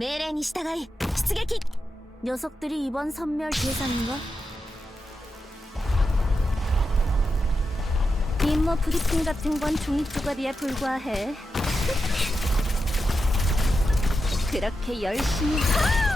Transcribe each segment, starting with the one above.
命令に従い出撃 녀석들이 이번 선멸 대상인가? 임무 브리핑 같은 건 종이 조각이에 불과해. 그렇게 열심히 하!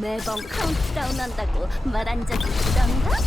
매번 카운트다운 한다고 말한 적이 있던가?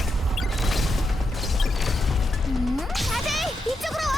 음, 다들 이쪽으로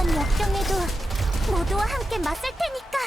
어떤 역경에도 모두와 함께 맞설 테니까.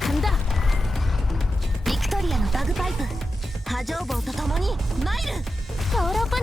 간다. 빅토리아의 바그파이프, 하조보와 더머니 마이르. 여러분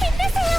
힘내세요.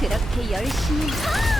그렇게 열심히.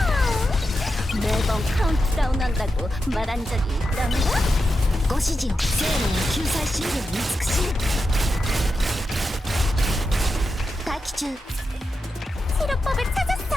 매번 카운트다운 한다고 말한 적이 있던가? 고시지요 세례 교사실의 미스크시 다키츠 치료법을 찾았어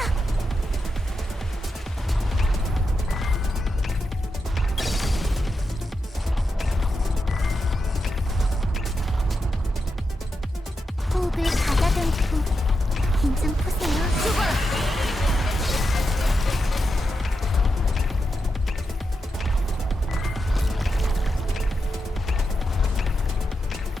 호흡을 가다듬고 긴장 푸세요 수고!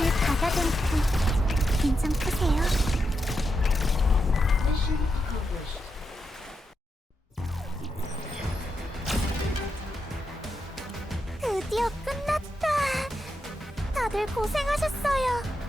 을 가다듬고 긴장 푸세요. 드디어 끝났다. 다들 고생하셨어요.